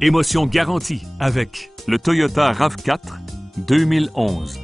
Émotion garantie avec le Toyota RAV4 2011.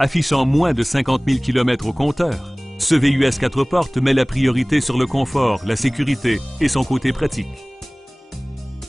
Affichant moins de 50 000 km au compteur, ce VUS 4 portes met la priorité sur le confort, la sécurité et son côté pratique.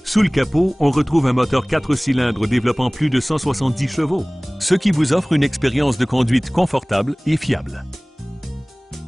Sous le capot, on retrouve un moteur 4 cylindres développant plus de 170 chevaux, ce qui vous offre une expérience de conduite confortable et fiable.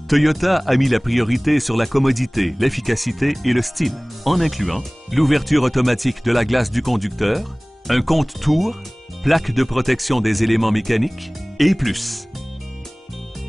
Toyota a mis la priorité sur la commodité, l'efficacité et le style, en incluant l'ouverture automatique de la glace du conducteur, un compte tour, plaque de protection des éléments mécaniques et plus.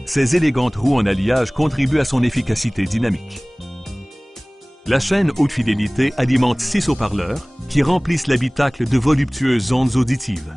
Ces élégantes roues en alliage contribuent à son efficacité dynamique. La chaîne haute fidélité alimente six haut-parleurs qui remplissent l'habitacle de voluptueuses ondes auditives.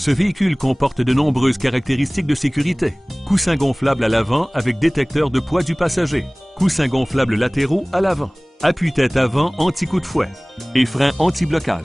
Ce véhicule comporte de nombreuses caractéristiques de sécurité. Coussin gonflable à l'avant avec détecteur de poids du passager. Coussin gonflable latéraux à l'avant. Appuie-tête avant anti-coup de fouet. Et frein anti-blocage.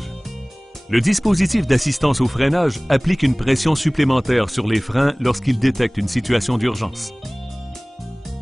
Le dispositif d'assistance au freinage applique une pression supplémentaire sur les freins lorsqu'il détecte une situation d'urgence.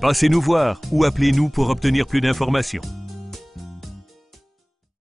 Passez nous voir ou appelez-nous pour obtenir plus d'informations.